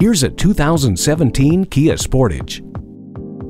Here's a 2017 Kia Sportage.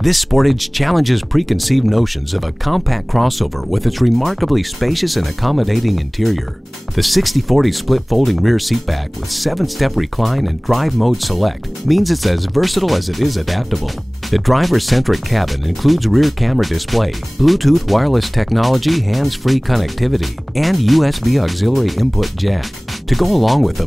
This Sportage challenges preconceived notions of a compact crossover with its remarkably spacious and accommodating interior. The 60-40 split folding rear seatback with 7-step recline and drive mode select means it's as versatile as it is adaptable. The driver-centric cabin includes rear camera display, Bluetooth wireless technology, hands-free connectivity, and USB auxiliary input jack. To go along with the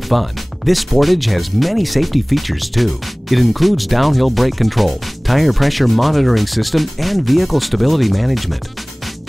fun, this Sportage has many safety features too. It includes downhill brake control, tire pressure monitoring system, and vehicle stability management.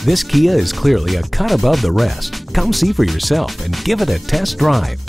This Kia is clearly a cut above the rest. Come see for yourself and give it a test drive.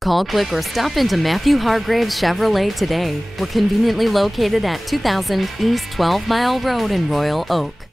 Call, click, or stop into Matthew Hargreaves Chevrolet today. We're conveniently located at 2000 East 12 Mile Road in Royal Oak.